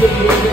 the